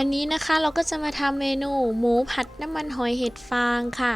วันนี้นะคะเราก็จะมาทำเมนูหมูผัดน้ำมันหอยเห็ดฟางค่ะ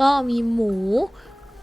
ก็มีหมู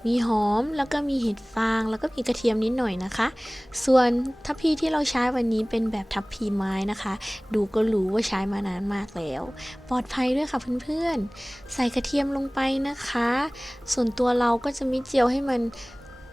มีหอมแล้วก็มีเห็ดฟาง แล้วก็มีกระเทียมนิดหน่อยนะคะ ส่วนทัพพีที่เราใช้วันนี้เป็นแบบทัพพีไม้นะคะ ดูก็รู้ว่าใช้มานานมากแล้ว ปลอดภัยด้วยค่ะเพื่อนๆ ใส่กระเทียมลงไปนะคะ ส่วนตัวเราก็จะม่เจียวให้มัน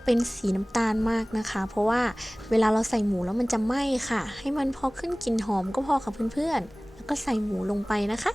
เป็นสีน้ำตาลมากนะคะ เพราะว่าเวลาเราใส่หมูแล้วมันจะไหม้ค่ะ ให้มันพอขึ้นกลิ่นหอมก็พอค่ะเพื่อนๆ ก็ใส่หมูลงไปนะคะ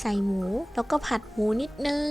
ใส่หมูแล้วก็ผัดหมูนิดนึง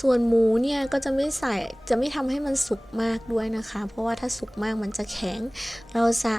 ส่วนหมูเนี่ยก็จะไม่ใส่จะไม่ทำให้มันสุกมากด้วยนะคะ เพราะว่าถ้าสุกมากมันจะแข็ง เราจะ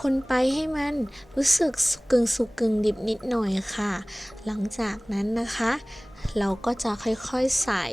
คนไปให้มันรู้สึกกึ่งสุกกึ่งดิบนิดหน่อยค่ะ หลังจากนั้นนะคะ เราก็จะค่อยๆใส่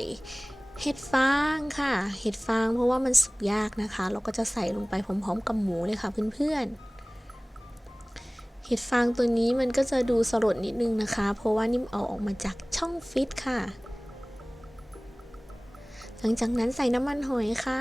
เห็ดฟางค่ะ เห็ดฟางเพราะว่ามันสุกยากนะคะ เราก็จะใส่ลงไปพร้อมๆกับหมูเลยค่ะเพื่อนๆ เห็ดฟางตัวนี้มันก็จะดูสลดนิดนึงนะคะ เพราะว่านิ่มเอาออกมาจากช่องฟิตค่ะ หลังจากนั้นใส่น้ำมันหอยค่ะ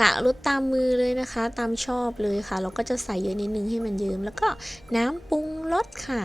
กะลดตามมือเลยนะคะ ตามชอบเลยค่ะ เราก็จะใส่เยอะนิดนึงให้มันเยิ้มแล้วก็น้ำปรุงรสค่ะ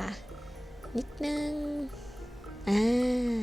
นิดนึงอ่า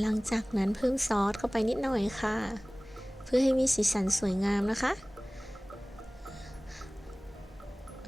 หลังจากนั้นเพิ่มซอสเข้าไปนิดหน่อยค่ะ เพื่อให้มีสีสันสวยงามนะคะ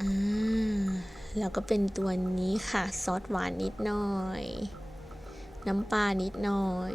อ่า แล้วก็เป็นตัวนี้ค่ะซอสหวานนิดหน่อย น้ำปลานิดหน่อย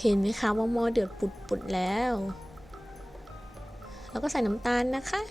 เห็นไหมคะว่าหม้อเดือดปุดๆแล้ว แล้วก็ใส่น้ำตาลนะคะ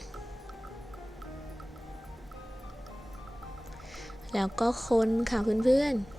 แล้วก็คนค่ะเพื่อนๆ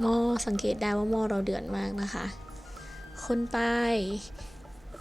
หม้อสังเกตได้ว่าหม้อเราเดือดมากนะคะ คนไป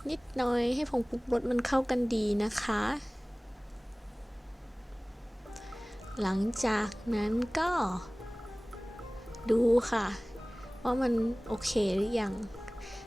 นิดหน่อยให้ผงปรุงรสมันเข้ากันดีนะคะ หลังจากนั้นก็ดูค่ะ ว่ามันโอเคหรือยัง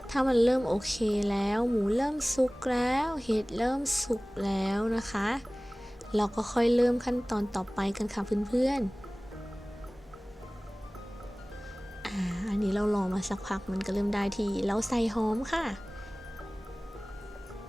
ถ้ามันเริ่มโอเคแล้ว หมูเริ่มสุกแล้ว เห็ดเริ่มสุกแล้วนะคะ เราก็ค่อยเริ่มขั้นตอนต่อไปกันค่ะเพื่อนๆอ่าอันนี้เรารอมาสักพักมันก็เริ่มได้ที เราใส่หอมค่ะ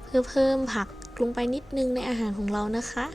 พื่อเพิ่มผักลงไปนิดนึงในอาหารของเรานะคะ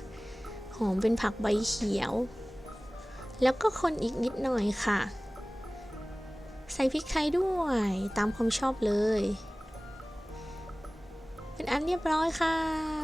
หอมเป็นผักใบเขียว แล้วก็คนอีกนิดหน่อยค่ะ ใส่พริกไทยด้วยตามความชอบเลย เป็นอันเรียบร้อยค่ะ